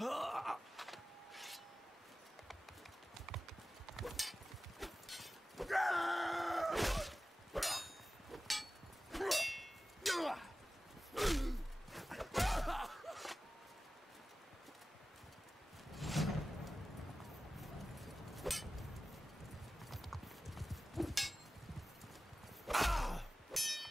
Ah! Ugh!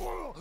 Whoa!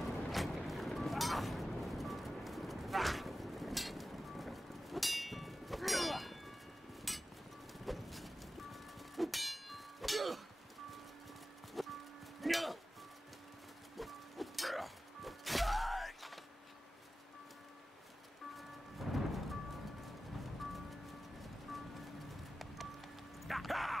Ha!